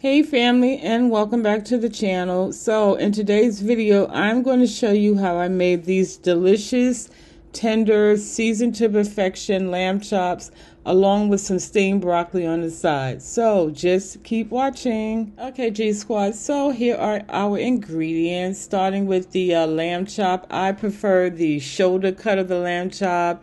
Hey family and welcome back to the channel. So in today's video I'm going to show you how I made these delicious tender seasoned to perfection lamb chops along with some steamed broccoli on the side. So just keep watching. Okay G Squad so here are our ingredients starting with the uh, lamb chop. I prefer the shoulder cut of the lamb chop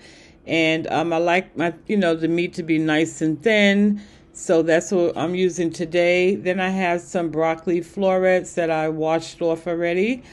and um, I like my you know the meat to be nice and thin so that's what I'm using today. Then I have some broccoli florets that I washed off already.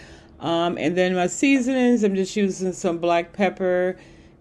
Um, and then my seasonings, I'm just using some black pepper,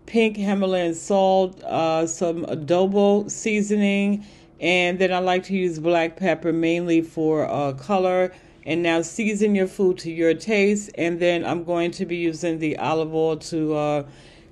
pink Himalayan salt, uh, some adobo seasoning, and then I like to use black pepper mainly for uh, color. And now season your food to your taste. And then I'm going to be using the olive oil to uh,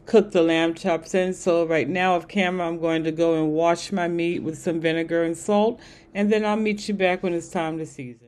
cook the lamb chops in. So right now off camera, I'm going to go and wash my meat with some vinegar and salt, and then I'll meet you back when it's time to season.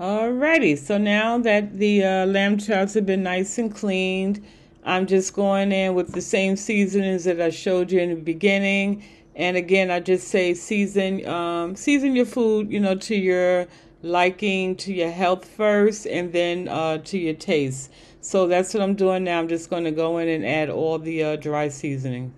Alrighty, so now that the uh, lamb chops have been nice and cleaned, I'm just going in with the same seasonings that I showed you in the beginning. And again, I just say season, um, season your food, you know, to your liking, to your health first, and then uh, to your taste. So that's what I'm doing now. I'm just going to go in and add all the uh, dry seasoning.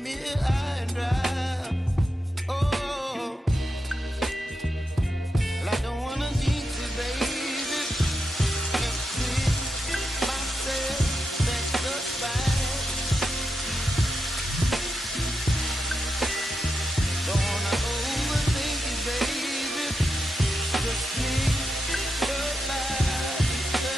me high and dry.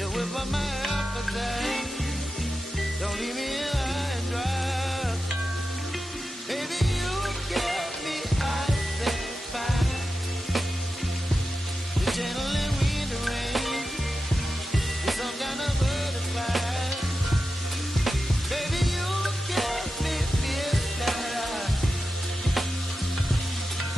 You whip up my appetite. Don't leave me alone.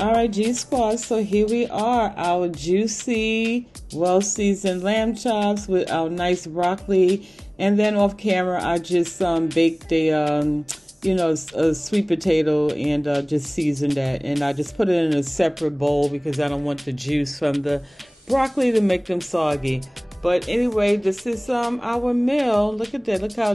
All right, G Squad. So here we are, our juicy, well seasoned lamb chops with our nice broccoli. And then off camera, I just um, baked a, um, you know, a sweet potato and uh, just seasoned that. And I just put it in a separate bowl because I don't want the juice from the broccoli to make them soggy. But anyway, this is um our meal. Look at that. Look how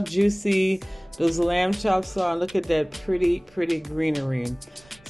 juicy those lamb chops are. Look at that pretty, pretty greenery.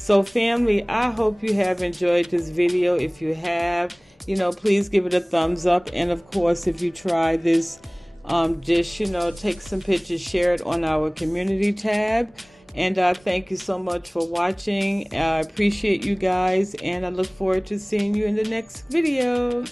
So family, I hope you have enjoyed this video. If you have, you know, please give it a thumbs up. And of course, if you try this um, dish, you know, take some pictures, share it on our community tab. And uh, thank you so much for watching. I appreciate you guys, and I look forward to seeing you in the next video.